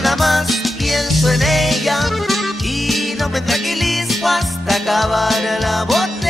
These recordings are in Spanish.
Nada más pienso en ella. Y no me tranquilizo hasta acabar la botella.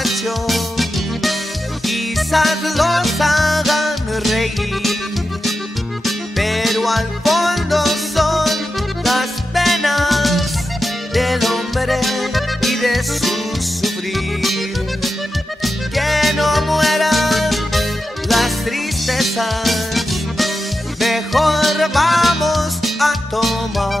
Mejor vamos a tomar.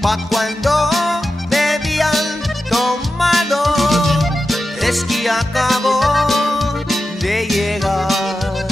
Pa' cuando me habían tomado, es que acabó de llegar.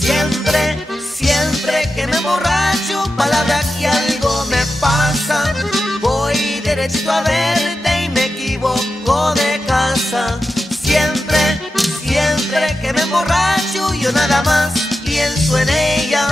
Siempre, siempre que me emborracho, palabra que algo me pasa. Voy derechito a verte más pienso en ella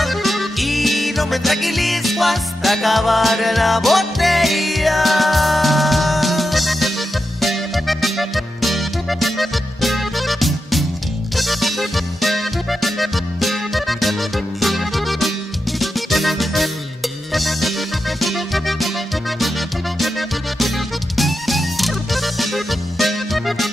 y no me tranquilizo hasta acabar la botella.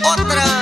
Otra.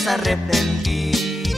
Después arrepentir.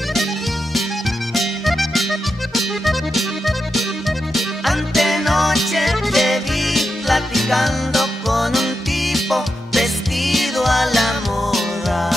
Antenoche te vi platicando con un tipo vestido a la moda.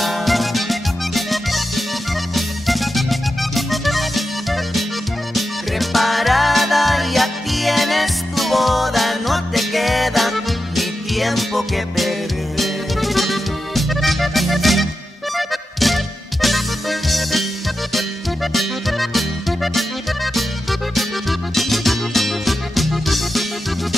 Preparada ya tienes tu boda, no te queda ni tiempo que perder.